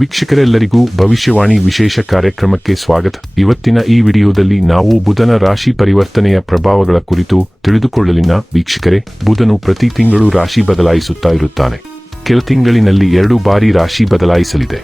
ವೀಕ್ಷಕರೆಲ್ಲರಿಗೂ ಭವಿಷ್ಯವಾಣಿ ವಿಶೇಷ ಕಾರ್ಯಕ್ರಮಕ್ಕೆ ಸ್ವಾಗತ. ಇವತ್ತಿನ ಈ ವಿಡಿಯೋದಲ್ಲಿ ನಾವು ಬುಧನ ರಾಶಿ ಪರಿವರ್ತನೆಯ ಪ್ರಭಾವಗಳ ಕುರಿತು ತಿಳಿದುಕೊಳ್ಳಲಿನ ವೀಕ್ಷಕರೇ, ಬುಧನು ಪ್ರತಿ ತಿಂಗಳು ರಾಶಿ ಬದಲಾಯಿಸುತ್ತಾ ಇರುತ್ತಾನೆ. ಕೆಲ ತಿಂಗಳಿನಲ್ಲಿ ಎರಡು ಬಾರಿ ರಾಶಿ ಬದಲಾಯಿಸಲಿದೆ.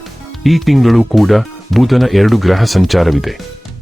ಈ ತಿಂಗಳು ಕೂಡ ಬುಧನ ಎರಡು ಗ್ರಹ ಸಂಚಾರವಿದೆ.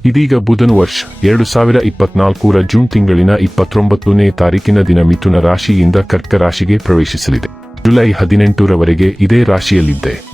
ಇದೀಗ ಬುಧನು ವರ್ಷ ಎರಡು ಸಾವಿರ ಇಪ್ಪತ್ನಾಲ್ಕರ ಜೂನ್ ತಿಂಗಳಿನ ಇಪ್ಪತ್ತೊಂಬತ್ತನೇ ತಾರೀಕಿನ ದಿನ ಮಿಥುನ ರಾಶಿಯಿಂದ ಕರ್ಕ ರಾಶಿಗೆ ಪ್ರವೇಶಿಸಲಿದೆ. ಜುಲೈ ಹದಿನೆಂಟರವರೆಗೆ ಇದೇ ರಾಶಿಯಲ್ಲಿದ್ದೆ.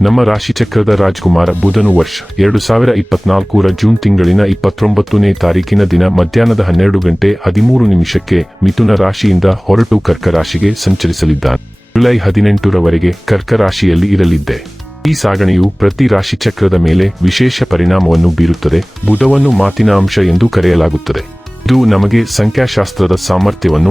ನಮ್ಮ ರಾಶಿಚಕ್ರದ ರಾಜ್ಕುಮಾರ ಬುಧನು ವರ್ಷ ಎರಡು ಸಾವಿರ ಇಪ್ಪತ್ನಾಲ್ಕರ ಜೂನ್ ತಿಂಗಳಿನ ಇಪ್ಪತ್ತೊಂಬತ್ತನೇ ತಾರೀಕಿನ ದಿನ ಮಧ್ಯಾಹ್ನದ ಹನ್ನೆರಡು ಗಂಟೆ ಹದಿಮೂರು ನಿಮಿಷಕ್ಕೆ ಮಿಥುನ ರಾಶಿಯಿಂದ ಹೊರಟು ಕರ್ಕ ರಾಶಿಗೆ ಸಂಚರಿಸಲಿದ್ದಾನೆ. ಜುಲೈ ಹದಿನೆಂಟರವರೆಗೆ ಕರ್ಕ ರಾಶಿಯಲ್ಲಿ ಇರಲಿದ್ದೆ. ಈ ಸಾಗಣೆಯು ಪ್ರತಿ ರಾಶಿಚಕ್ರದ ಮೇಲೆ ವಿಶೇಷ ಪರಿಣಾಮವನ್ನು ಬೀರುತ್ತದೆ. ಬುಧವನ್ನು ಮಾತಿನ ಅಂಶ ಎಂದು ಕರೆಯಲಾಗುತ್ತದೆ. ಇದು ನಮಗೆ ಸಂಖ್ಯಾಶಾಸ್ತ್ರದ ಸಾಮರ್ಥ್ಯವನ್ನು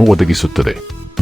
ಒದಗಿಸುತ್ತದೆ.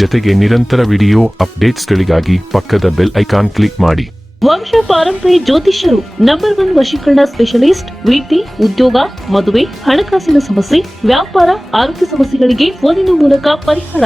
ಜೊತೆಗೆ ನಿರಂತರ ವಿಡಿಯೋ ಅಪ್ಡೇಟ್ಸ್ಗಳಿಗಾಗಿ ಪಕ್ಕದ ಬೆಲ್ ಐಕಾನ್ ಕ್ಲಿಕ್ ಮಾಡಿ. ವಂಶ ಪಾರಂಪರಿ ಜ್ಯೋತಿಷ್ಯರು ನಂಬರ್ ಒನ್ ವಶೀಕರಣ ಸ್ಪೆಷಲಿಸ್ಟ್ ವೃತ್ತಿ ಉದ್ಯೋಗ ಮದುವೆ ಹಣಕಾಸಿನ ಸಮಸ್ಯೆ ವ್ಯಾಪಾರ ಆರೋಗ್ಯ ಸಮಸ್ಯೆಗಳಿಗೆ ಫೋನಿನ ಮೂಲಕ ಪರಿಹಾರ.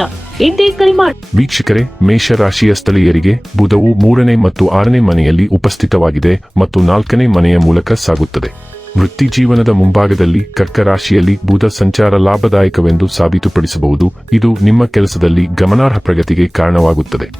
ಎಂದೇ ಕರೆ ಮಾಡಿ ವೀಕ್ಷಕರೇ ಮೇಷರಾಶಿಯ ಸ್ಥಳೀಯರಿಗೆ ಬುಧವು ಮೂರನೇ ಮತ್ತು ಆರನೇ ಮನೆಯಲ್ಲಿ ಉಪಸ್ಥಿತವಾಗಿದೆ ಮತ್ತು ನಾಲ್ಕನೇ ಮನೆಯ ಮೂಲಕ ಸಾಗುತ್ತದೆ. ವೃತ್ತಿ ಜೀವನದ ಮುಂಭಾಗದಲ್ಲಿ ಕರ್ಕ ರಾಶಿಯಲ್ಲಿ ಬುಧ ಸಂಚಾರ ಲಾಭದಾಯಕವೆಂದು ಸಾಬೀತುಪಡಿಸಬಹುದು. ಇದು ನಿಮ್ಮ ಕೆಲಸದಲ್ಲಿ ಗಮನಾರ್ಹ ಪ್ರಗತಿಗೆ ಕಾರಣವಾಗುತ್ತದೆ.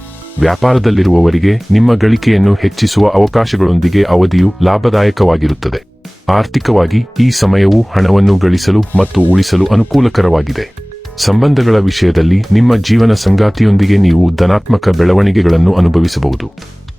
ವ್ಯಾಪಾರದಲ್ಲಿರುವವರಿಗೆ ನಿಮ್ಮ ಗಳಿಕೆಯನ್ನು ಹೆಚ್ಚಿಸುವ ಅವಕಾಶಗಳೊಂದಿಗೆ ಅವಧಿಯು ಲಾಭದಾಯಕವಾಗಿರುತ್ತದೆ. ಆರ್ಥಿಕವಾಗಿ ಈ ಸಮಯವು ಹಣವನ್ನು ಗಳಿಸಲು ಮತ್ತು ಉಳಿಸಲು ಅನುಕೂಲಕರವಾಗಿದೆ. ಸಂಬಂಧಗಳ ವಿಷಯದಲ್ಲಿ ನಿಮ್ಮ ಜೀವನ ಸಂಗಾತಿಯೊಂದಿಗೆ ನೀವು ಧನಾತ್ಮಕ ಬೆಳವಣಿಗೆಗಳನ್ನು ಅನುಭವಿಸಬಹುದು.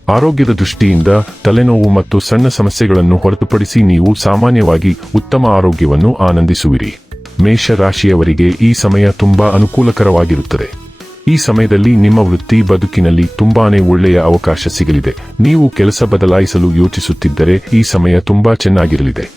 ಆರೋಗ್ಯದ ದೃಷ್ಟಿಯಿಂದ ತಲೆನೋವು ಮತ್ತು ಸಣ್ಣ ಸಮಸ್ಯೆಗಳನ್ನು ಹೊರತುಪಡಿಸಿ ನೀವು ಸಾಮಾನ್ಯವಾಗಿ ಉತ್ತಮ ಆರೋಗ್ಯವನ್ನು ಆನಂದಿಸುವಿರಿ. ಮೇಷ ರಾಶಿಯವರಿಗೆ ಈ ಸಮಯ ತುಂಬಾ ಅನುಕೂಲಕರವಾಗಿರುತ್ತದೆ. ಈ ಸಮಯದಲ್ಲಿ ನಿಮ್ಮ ವೃತ್ತಿ ಬದುಕಿನಲ್ಲಿ ತುಂಬಾನೇ ಒಳ್ಳೆಯ ಅವಕಾಶ ಸಿಗಲಿದೆ. ನೀವು ಕೆಲಸ ಬದಲಾಯಿಸಲು ಯೋಚಿಸುತ್ತಿದ್ದರೆ ಈ ಸಮಯ ತುಂಬಾ ಚೆನ್ನಾಗಿರಲಿದೆ.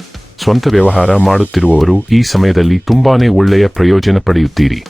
ಸ್ವಂತ ವ್ಯವಹಾರ ಮಾಡುತ್ತಿರುವವರು ಈ ಸಮಯದಲ್ಲಿ ತುಂಬಾನೇ ಒಳ್ಳೆಯ ಪ್ರಯೋಜನ ಪಡೆಯುತ್ತೀರಿ.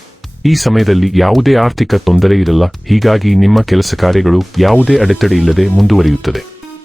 ಈ ಸಮಯದಲ್ಲಿ ಯಾವುದೇ ಆರ್ಥಿಕ ತೊಂದರೆ ಇರಲ್ಲ. ಹೀಗಾಗಿ ನಿಮ್ಮ ಕೆಲಸ ಕಾರ್ಯಗಳು ಯಾವುದೇ ಅಡೆತಡೆ ಇಲ್ಲದೆ ಮುಂದುವರಿಯುತ್ತದೆ.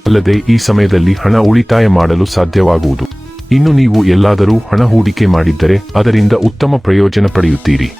ಅಲ್ಲದೆ ಈ ಸಮಯದಲ್ಲಿ ಹಣ ಉಳಿತಾಯ ಮಾಡಲು ಸಾಧ್ಯವಾಗುವುದು. ಇನ್ನು ನೀವು ಎಲ್ಲಾದರೂ ಹಣ ಹೂಡಿಕೆ ಮಾಡಿದ್ದರೆ ಅದರಿಂದ ಉತ್ತಮ ಪ್ರಯೋಜನ ಪಡೆಯುತ್ತೀರಿ.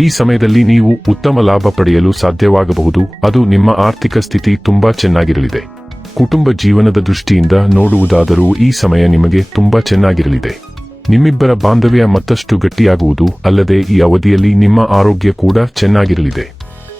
ಈ ಸಮಯದಲ್ಲಿ ನೀವು ಉತ್ತಮ ಲಾಭ ಪಡೆಯಲು ಸಾಧ್ಯವಾಗಬಹುದು. ಅದು ನಿಮ್ಮ ಆರ್ಥಿಕ ಸ್ಥಿತಿ ತುಂಬಾ ಚೆನ್ನಾಗಿರಲಿದೆ. ಕುಟುಂಬ ಜೀವನದ ದೃಷ್ಟಿಯಿಂದ ನೋಡುವುದಾದರೂ ಈ ಸಮಯ ನಿಮಗೆ ತುಂಬಾ ಚೆನ್ನಾಗಿರಲಿದೆ. ನಿಮ್ಮಿಬ್ಬರ ಬಾಂಧವ್ಯ ಮತ್ತಷ್ಟು ಗಟ್ಟಿಯಾಗುವುದು ಅಲ್ಲದೆ ಈ ಅವಧಿಯಲ್ಲಿ ನಿಮ್ಮ ಆರೋಗ್ಯ ಕೂಡ ಚೆನ್ನಾಗಿರಲಿದೆ.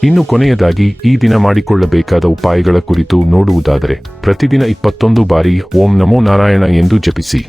ಇನ್ನು ಕೊನೆಯದಾಗಿ ಈ ದಿನ ಮಾಡಿಕೊಳ್ಳಬೇಕಾದ ಉಪಾಯಗಳ ಕುರಿತು ನೋಡುವುದಾದರೆ ಪ್ರತಿದಿನ ಇಪ್ಪತ್ತೊಂದು ಬಾರಿ ಓಂ ನಮೋ ನಾರಾಯಣ ಎಂದು ಜಪಿಸಿ.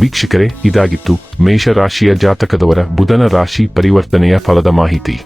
ವೀಕ್ಷಕರೇ, ಇದಾಗಿತ್ತು ಮೇಷರಾಶಿಯ ಜಾತಕದವರ ಬುಧನ ರಾಶಿ ಪರಿವರ್ತನೆಯ ಫಲದ ಮಾಹಿತಿ.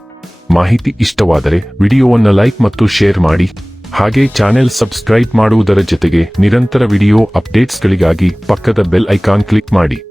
ಮಾಹಿತಿ ಇಷ್ಟವಾದರೆ ವಿಡಿಯೋವನ್ನು ಲೈಕ್ ಮತ್ತು ಶೇರ್ ಮಾಡಿ. ಹಾಗೆ ಚಾನೆಲ್ ಸಬ್ಸ್ಕ್ರೈಬ್ ಮಾಡುವುದರ ಜೊತೆಗೆ ನಿರಂತರ ವಿಡಿಯೋ ಅಪ್ಡೇಟ್ಸ್ಗಳಿಗಾಗಿ ಪಕ್ಕದ ಬೆಲ್ ಐಕಾನ್ ಕ್ಲಿಕ್ ಮಾಡಿ.